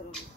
se lo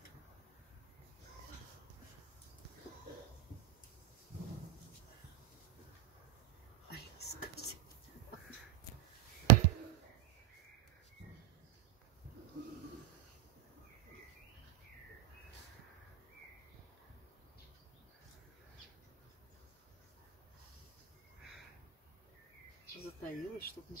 Затаилась, чтобы не.